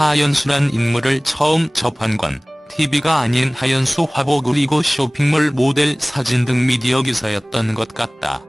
하연수란 인물을 처음 접한 건 TV가 아닌 하연수 화보 그리고 쇼핑몰 모델 사진 등 미디어 기사였던 것 같다.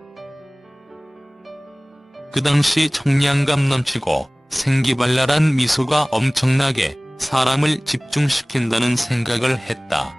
그 당시 청량감 넘치고 생기발랄한 미소가 엄청나게 사람을 집중시킨다는 생각을 했다.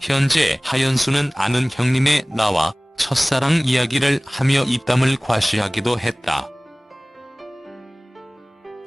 현재 하연수는 아는 형님의 나와 첫사랑 이야기를 하며 입담을 과시하기도 했다.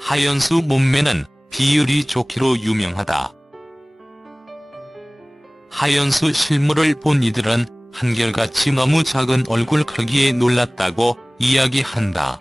하연수 몸매는 비율이 좋기로 유명하다. 하연수 실물을 본 이들은 한결같이 너무 작은 얼굴 크기에 놀랐다고 이야기한다.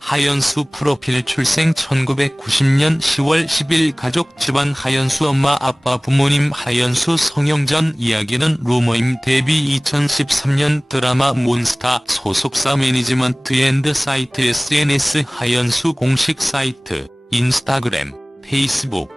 하연수 프로필 출생 1990년 10월 10일 가족 집안 하연수 엄마 아빠 부모님 하연수 성형전 이야기는 루머임 데뷔 2013년 드라마 몬스타 소속사 매니지먼트 앤드 사이트 SNS 하연수 공식 사이트 인스타그램 페이스북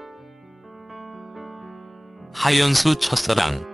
하연수 첫사랑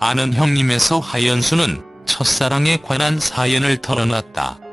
아는 형님에서 하연수는 첫사랑에 관한 사연을 털어놨다.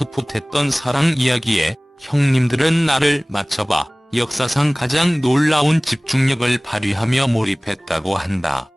풋풋했던 사랑 이야기에 형님들은 나를 맞춰봐 역사상 가장 놀라운 집중력을 발휘하며 몰입했다고 한다.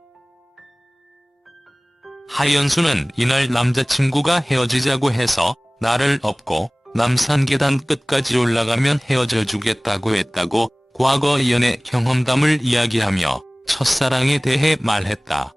하연수는 이날 남자친구가 헤어지자고 해서 나를 업고 남산 계단 끝까지 올라가면 헤어져 주겠다고 했다고 과거 연애 경험담을 이야기하며 첫사랑에 대해 말했다.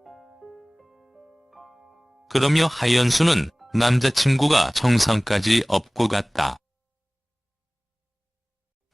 그러며 하연수는 남자친구가 정상까지 업고 갔다.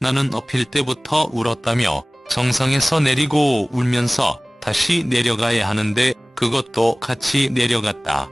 나는 업힐 때부터 울었다며 정상에서 내리고 울면서 다시 내려가야 하는데 그것도 같이 내려갔다.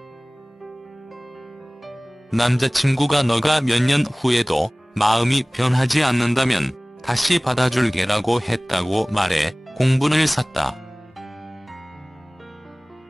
남자친구가 너가 몇 년 후에도 마음이 변하지 않는다면 다시 받아줄게라고 했다고 말해 공분을 샀다.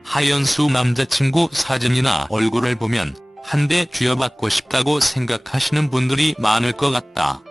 하연수 남자친구 사진이나 얼굴을 보면 한 대 쥐어받고 싶다고 생각하시는 분들이 많을 것 같다.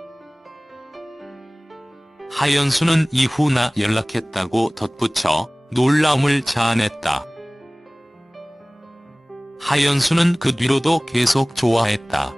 하연수는 이후 나 연락했다고 덧붙여 놀라움을 자아냈다. 하연수는 그 뒤로도 계속 좋아했다.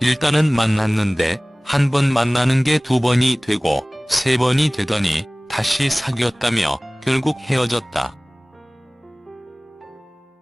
일단은 만났는데 한 번 만나는 게 두 번이 되고 세 번이 되더니 다시 사귀었다며 결국 헤어졌다.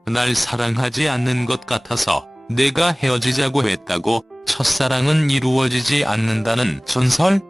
날 사랑하지 않는 것 같아서 내가 헤어지자고 했다고 첫사랑은 이루어지지 않는다는 전설을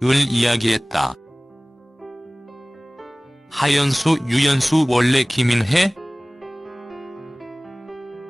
이야기했다. 하연수 유연수 원래 김인혜?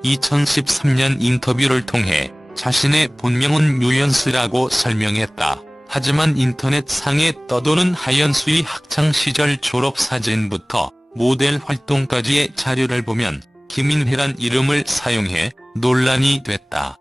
2013년 인터뷰를 통해 자신의 본명은 유연수라고 설명했다. 하지만 인터넷상에 떠도는 하연수의 학창시절 졸업사진부터 모델 활동까지의 자료를 보면 김인혜란 이름을 사용해 논란이 됐다.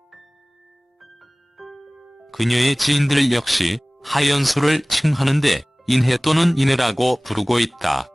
그녀의 지인들 역시 하연수를 칭하는데 인혜 또는 인혜라고 부르고 있다.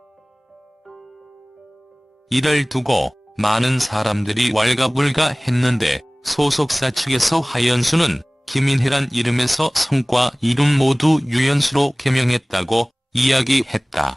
이를 두고 많은 사람들이 왈가불가 했는데 소속사 측에서 하연수는 김인혜란 이름에서 성과 이름 모두 유연수로 개명했다고 이야기했다.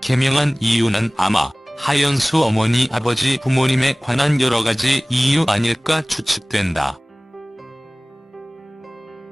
개명한 이유는 아마 하연수 어머니 아버지 부모님에 관한 여러가지 이유 아닐까 추측된다.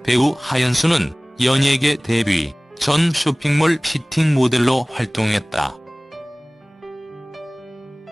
배우 하연수는 연예계 데뷔 전 쇼핑몰 피팅 모델로 활동했다.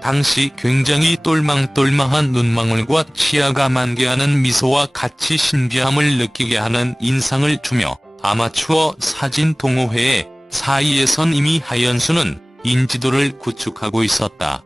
당시 굉장히 똘망똘망한 눈망울과 치아가 만개하는 미소와 같이 신비함을 느끼게 하는 인상을 주며 아마추어 사진 동호회의 사이에선 이미 하연수는 인지도를 구축하고 있었다.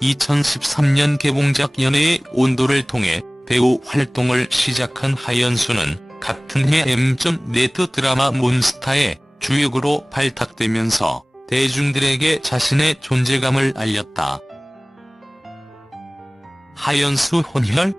2013년 개봉작 연애의 온도를 통해 배우 활동을 시작한 하연수는 같은 해 M.net 드라마 몬스타의 주역으로 발탁되면서 대중들에게 자신의 존재감을 알렸다. 하연수 혼혈?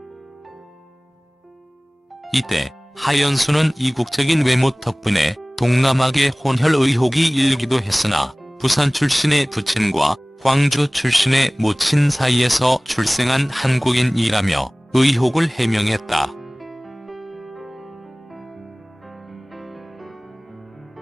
이때 하연수는 이국적인 외모 덕분에 동남아계 혼혈 의혹이 일기도 했으나 부산 출신의 부친과 광주 출신의 모친 사이에서 출생한 한국인이라며 의혹을 해명했다.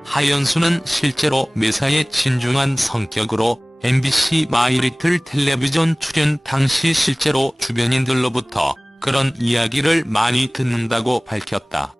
하연수는 실제로 매사에 진중한 성격으로 MBC 마이리틀 텔레비전 출연 당시 실제로 주변인들로부터 그런 이야기를 많이 듣는다고 밝혔다.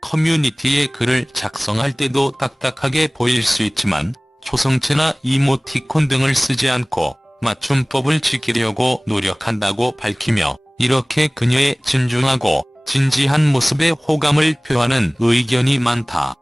커뮤니티에 글을 작성할 때도 딱딱하게 보일 수 있지만 초성체나 이모티콘 등을 쓰지 않고 맞춤법을 지키려고 노력한다고 밝히며 이렇게 그녀의 진중하고 진지한 모습에 호감을 표하는 의견이 많다.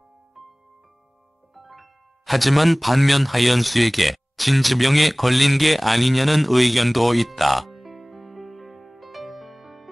하지만 반면 하연수에게 진지병에 걸린 게 아니냐는 의견도 있다.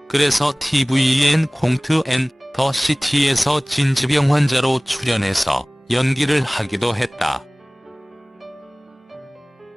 그래서 TVN 콩트 앤 더 시티에서 진지병 환자로 출연해서 연기를 하기도 했다.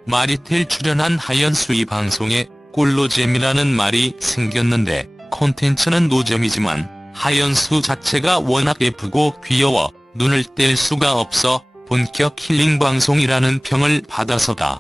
마리텔 출연한 하연수의 방송에 꿀노잼이라는 말이 생겼는데 콘텐츠는 노잼이지만 하연수 자체가 워낙 예쁘고 귀여워 눈을 뗄 수가 없어 본격 힐링 방송이라는 평을 받아서다.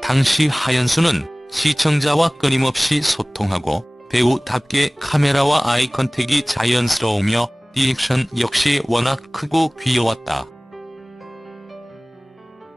당시 하연수는 시청자와 끊임없이 소통하고 배우답게 카메라와 아이 컨택이 자연스러우며 리액션 역시 워낙 크고 귀여웠다.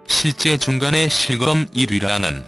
실제 중간에 실검 1위라는